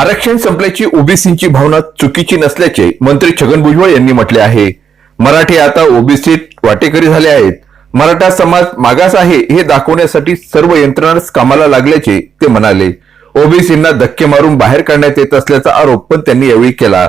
आरक्षण संपल्याची ओबीसींची भावना चुकीची नसल्याचे मंत्री छगन भुजबळ यांनी म्हटले आहे. मराठी आता ओबीसीत वाटेकरी झाले आहेत. मराठा समाज मागास आहे हे दाखवण्यासाठी सर्व यंत्रणाच कामाला लागल्याचे ते म्हणाले. ओबीसींना धक्के मारून बाहेर काढण्यात येत असल्याचा आरोप पण त्यांनी यावेळी केला.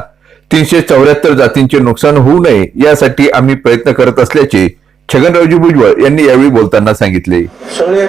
तीनशे चौऱ्याहत्तर जातींचे नुकसान होऊ नये यासाठी आम्ही प्रयत्न करत असल्याचे छगनरावजी भुजबळ यांनी यावेळी बोलताना सांगितले. सगळे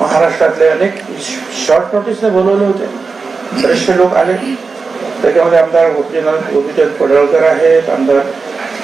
महाराष्ट्रातले अनेक शॉर्ट नोटीसने बोलवले होते. बरेचसे लोक आले त्याच्यामध्ये आमदार गोपीचंद पडळकर आहेत आमदार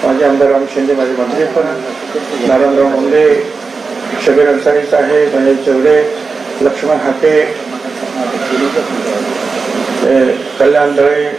माझे आमदार राम शिंदे माझे मंत्री पण नारायणराव मुंडे शबीर अन्सारी साहेब महेश चवडे लक्ष्मण हाके कल्याण दळे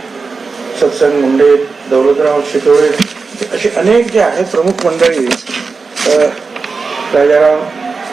सत्संग मुंडे दौलतराव शितोळे अशी अनेक जे आहेत प्रमुख मंडळी राजाराम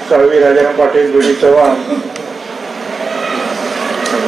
साळवी राजाराम पाटील बी चव्हाण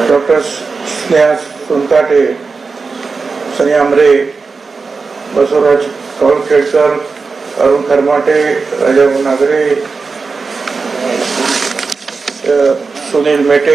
डॉक्टर स्नेहा सोनकाटे सनी आमरे बसवराज कवळखेडकर अरुण खरमाटे राजा नागरे सुनील मेटे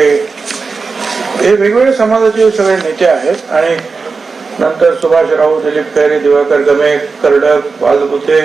हे वेगवेगळ्या समाजाचे सगळे नेते आहेत आणि नंतर सुभाष राऊ दिलीप खैरे दिवाकर गमे कर्डक बालबुते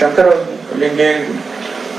शंकर लिंगे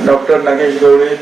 डॉक्टर नागेश गवळी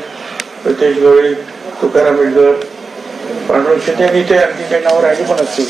प्रितेश गवळी तुकाराम इडगर पांडुरंग शिंदे आणि ते आणखी काही नावं राहिली पण असतील.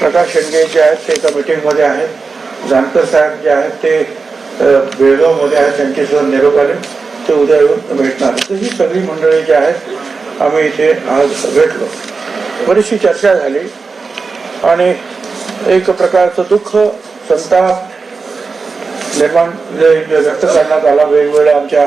प्रकाश शेंडगे जे आहेत ते एका मिटिंगमध्ये आहेत. जानकर साहेब जे आहेत ते बेळगावमध्ये आहेत. त्यांचे निरोप आले ते उद्या येऊन भेटणार. तर ही सगळी मंडळी जी आहेत आम्ही इथे आज भेटलो. बरीचशी चर्चा झाली. आणि एक प्रकारचं दुःख संताप निर्माण जे- व्यक्त करण्यात आला वेगवेगळ्या आमच्या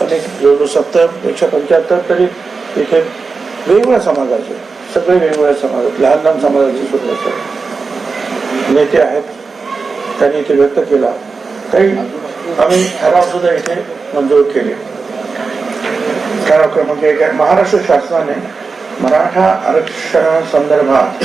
अनेक जवळजवळ सत्तर एकशे पंच्याहत्तर तरी इथे वेगवेगळ्या समाजाचे सगळे वेगवेगळ्या समाजात लहान लहान समाजाचे सुद्धा नेते आहेत त्यांनी इथे व्यक्त केला. काही आम्ही ठराव सुद्धा इथे मंजूर केले. ठराव क्रमांक एक आहे महाराष्ट्र शासनाने मराठा आरक्षणासंदर्भात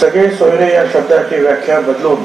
सगळे सोयरे या शब्दाची व्याख्या बदलून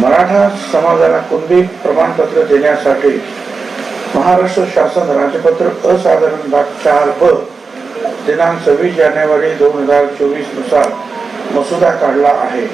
मराठा समाजाला कुणबी प्रमाणपत्र देण्यासाठी महाराष्ट्र शासन राजपत्र असाधारण भाग चार ब दिनांक सव्वीस जानेवारी दोन हजार चोवीसनुसार मसुदा काढला आहे.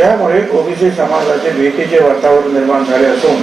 यामुळे ओबीसी समाजाचे भीतीचे वातावरण निर्माण झाले असून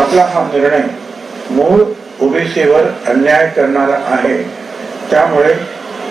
आपला हा निर्णय मूळ ओबीसीवर अन्याय करणारा आहे. त्यामुळे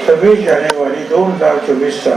सव्वीस जानेवारी दोन हजार चोवीसचा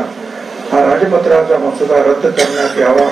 हा राजपत्राचा मसुदा रद्द करण्यात यावा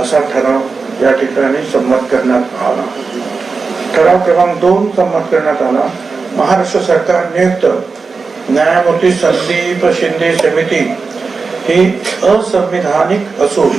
असा ठराव या ठिकाणी संमत करण्यात आला. ठराव क्रमांक दोन संमत करण्यात आला. महाराष्ट्र सरकार नियुक्त न्यायमूर्ती संदीप शिंदे समिती ही असंविधानिक असून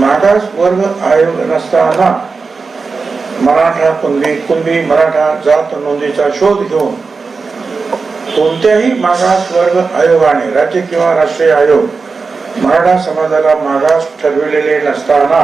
मागास वर्ग आयोग नसताना मराठा कुणबी कुणबी मराठा जात नोंदीचा शोध घेऊन कोणत्याही मागास वर्ग आयोगाने राज्य किंवा राष्ट्रीय आयोग मराठा समाजाला मागास ठरविलेले नसताना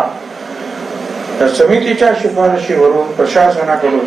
त्या समितीच्या शिफारशीवरून प्रशासनाकडून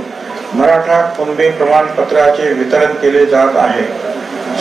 मराठा कुणबी प्रमाणपत्राचे वितरण केले जात आहे.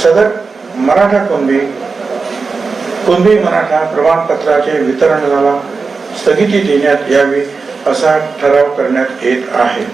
सदर मराठा कुणबी कुणबी मराठा प्रमाणपत्राचे वितरणाला स्थगिती देण्यात यावी असा ठराव करण्यात येत आहे.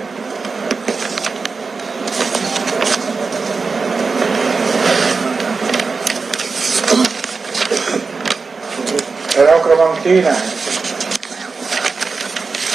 ठराव क्रमांक तीन आहे.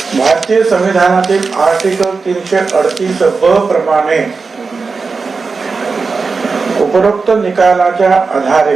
भारतीय संविधानातील आर्टिकल तीनशे अडतीस ब प्रमाणे उपरोक्त निकालाच्या आधारे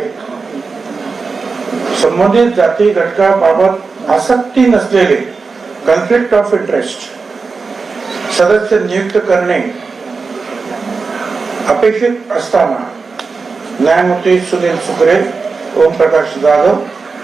संबंधित जाती घटकाबाबत आसक्ती नसलेले कॉन्फ्लिक्ट ऑफ इंटरेस्ट सदस्य नियुक्त करणे अपेक्षित असताना न्यायमूर्ती सुनील सुकरे ओमप्रकाश जाधव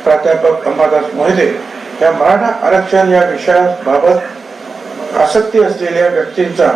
प्राध्यापक अंबादास मोहिते या मराठा आरक्षण या विषयाबाबत आसक्ती असलेल्या व्यक्तींचा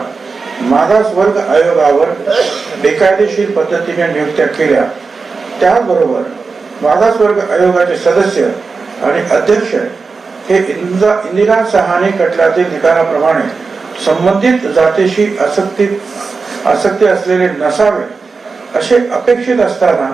मागास वर्ग आयोगावर बेकायदेशीर पद्धतीने नियुक्त्या केल्या. त्याचबरोबर मागास वर्ग आयोगाचे सदस्य आणि अध्यक्ष हे इंदिरा इंदिरा सहाने खटल्यातील निकालाप्रमाणे संबंधित जातीशी आसक्ती आसक्ती असलेले नसावे असे अपेक्षित असताना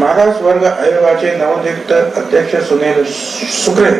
मागास वर्ग आयोगाचे नवनियुक्त अध्यक्ष सुनील सुक्रे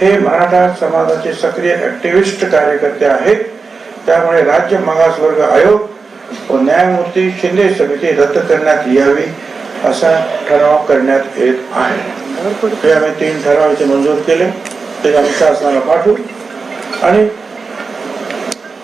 हे मराठा समाजाचे सक्रिय ऍक्टिव्हिस्ट कार्यकर्ते आहेत. त्यामुळे राज्य मागास वर्ग आयोग व न्यायमूर्ती शिंदे समिती रद्द करण्यात यावी असा ठराव करण्यात येत आहे. ते आम्ही तीन ठराव इथे मंजूर केले. ते आम्ही शासनाला पाठवू. आणि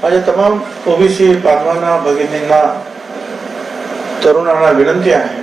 माझ्या तमाम ओबीसी बांधवांना भगिनींना तरुणांना विनंती आहे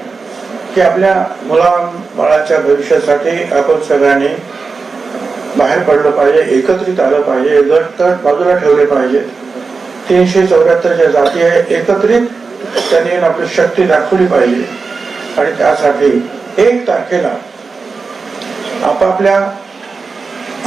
की आपल्या मुला बाळाच्या भविष्यासाठी आपण सगळ्यांनी बाहेर पडलं पाहिजे एकत्रित आलं पाहिजे गट गट बाजूला ठेवले पाहिजे. तीनशे चौऱ्याहत्तर ज्या जाती आहे एकत्रित त्यांनी आपली शक्ती दाखवली पाहिजे. आणि त्यासाठी एक तारखेला आपापल्या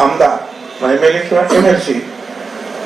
आमदार एम एल ए किंवा एम एल सी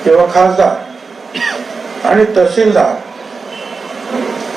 किंवा खासदार आणि तहसीलदार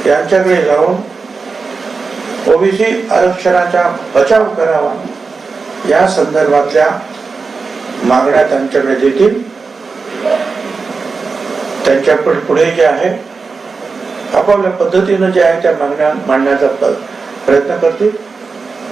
यांच्याकडे जाऊन ओबीसी आरक्षणाचा बचाव करावा. या संदर्भातल्या मागण्या त्यांच्याकडे देतील. त्यांच्याकडे पुढे जे आहे आपापल्या पद्धतीनं जे आहे त्या मागण्या मांडण्याचा प्रयत्न करतील.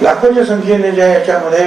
लाखोच्या संख्येने जे आहे याच्यामध्ये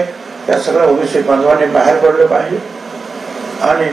या सगळ्या ओबीसी बांधवांनी बाहेर पडलं पाहिजे. आणि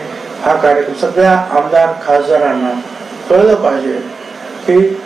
हा कार्यक्रम सगळ्या आमदार खासदारांना कळलं पाहिजे की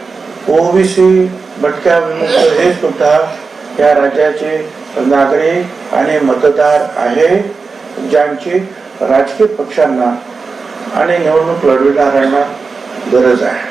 ओबीसी भटक्या विमुक्त हे सुद्धा या राज्याचे नागरिक आणि मतदार आहे ज्यांची राजकीय पक्षांना आणि निवडणूक लढविणाऱ्यांना गरज आहे.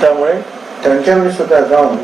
त्यामुळे त्यांच्याकडे सुद्धा जाऊन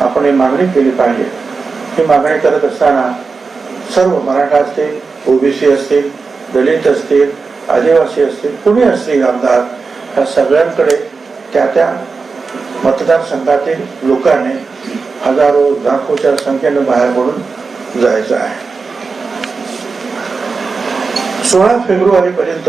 आपण ही मागणी केली पाहिजे. ही मागणी करत असताना सर्व मराठा असतील ओबीसी असतील दलित असतील आदिवासी असतील कुणी असतील आमदार ह्या सगळ्यांकडे त्या त्या मतदारसंघातील लोकांनी हजारो लाखोच्या संख्येनं बाहेर पडून जायचं आहे. सोळा फेब्रुवारी पर्यंत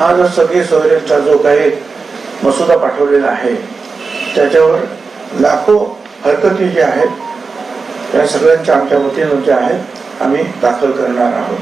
हा जो सगळे सोयरेचा जो काही मसुदा पाठवलेला आहे त्याच्यावर लाखो हरकती जे आहेत त्या सगळ्यांच्या आमच्या वतीनं जे आहेत आम्ही दाखल करणार आहोत.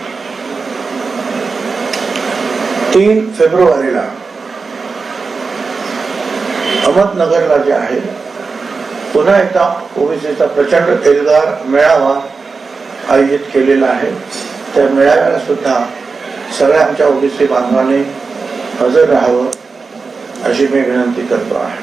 तीन फेब्रुवारीला अहमदनगरला जे आहे पुन्हा एकदा ओबीसीचा प्रचंड एल्गार मेळावा आयोजित केलेला आहे. त्या मेळाव्याला सुद्धा सगळ्या आमच्या ओबीसी बांधवाने हजर राहावं अशी मी विनंती करतो आहे.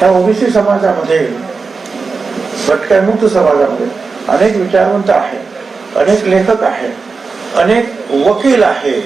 त्या ओबीसी समाजामध्ये भटक्यामुक्त समाजामध्ये अनेक विचारवंत आहेत अनेक लेखक आहेत अनेक वकील आहेत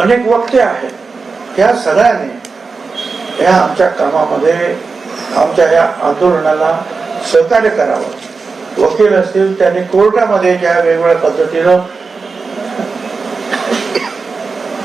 अनेक वक्ते आहेत. या सगळ्यांनी या आमच्या कामामध्ये आमच्या या आंदोलनाला सहकार्य करावं. वकील असतील त्यांनी कोर्टामध्ये ज्या वेगवेगळ्या पद्धतीनं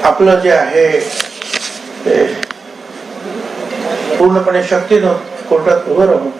आपलं जे आहे ते पूर्णपणे शक्तीनं कोर्टात उभं राहून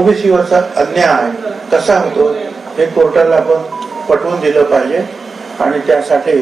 ओबीसीवरचा अन्याय कसा होतो हे कोर्टाला आपण पटवून दिलं पाहिजे आणि त्यासाठी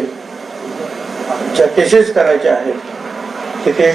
ज्या केसेस करायच्या आहेत तिथे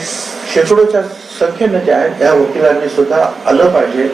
शेकडोच्या संख्येनं ज्या आहेत त्या वकिलांनी सुद्धा आलं पाहिजे.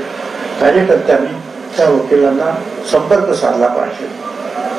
कार्यकर्त्यांनी त्या वकिलांना संपर्क साधला पाहिजे.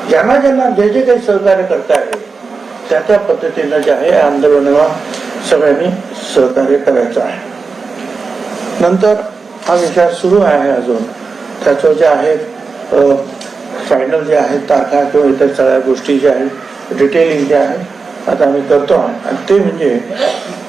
ज्यांना ज्यांना जे जे काही सहकार्य करता येईल त्या त्या पद्धतीनं जे आहे आंदोलनाला सगळ्यांनी सहकार्य करायचं आहे. नंतर हा विचार सुरू आहे अजून. त्याचं जे आहे फायनल जे आहेत तारखा किंवा इतर सगळ्या गोष्टी ज्या आहेत डिटेलिंग जे आहे आता आम्ही करतो. आणि ते म्हणजे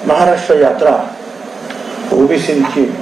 महाराष्ट्र यात्रा ओबीसीची.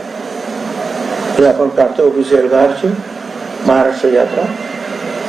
हे आपण काढतो ओबीसी एल्गारची महाराष्ट्र यात्रा.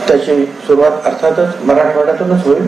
त्याची सुरुवात अर्थातच मराठवाड्यातूनच होईल.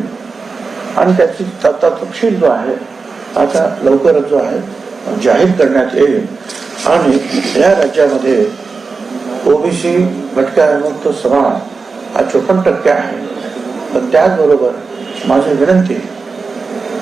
आणि त्याची तत्ता तपशील जो आहे आता लवकरच जो आहे जाहीर करण्यात येईल. आणि या राज्यामध्ये ओबीसी भटक्यामुक्त समाज हा चोपन्न टक्के आहे. पण त्याचबरोबर माझी विनंती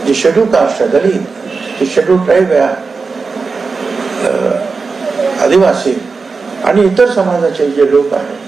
जे शेड्यूल कास्ट आहे दलित जे शेड्यूल ट्राईब आहे आदिवासी आणि इतर समाजाचे जे लोक आहेत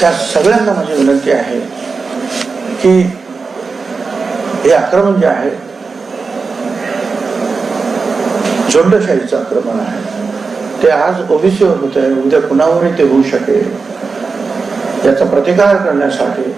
त्या सगळ्यांना माझी विनंती आहे की हे आक्रमण जे आहे झोंडशाहीचं आक्रमण आहे. ते आज ओबीसीवर होत आहे उद्या कुणावरही ते होऊ शकेल. याचा प्रतिकार करण्यासाठी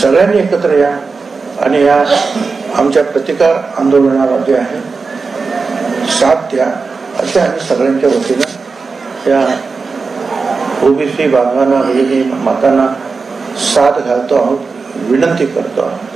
सगळ्यांनी एकत्र या. आणि या आमच्या प्रतिकार आंदोलनाला जे आहे साथ द्या असे आम्ही सगळ्यांच्या वतीनं या ओबीसी बांधवांना भगिनी मातांना साथ घालतो आहोत विनंती करतो आहोत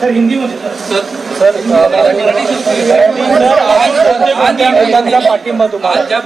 सर हिंदी सर सर मराठीला पाठिंबा तुम्हाला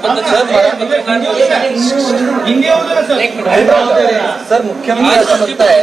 सर मुख्यमंत्री असं म्हणताय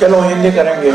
चलो हिंदी करेंगे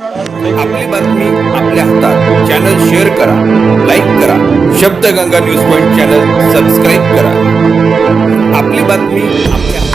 आपली बातमी आपल्या हातात. चॅनल शेअर करा लाईक करा. Shabdganga news point channel subscribe करा. आपली बातमी आपल्या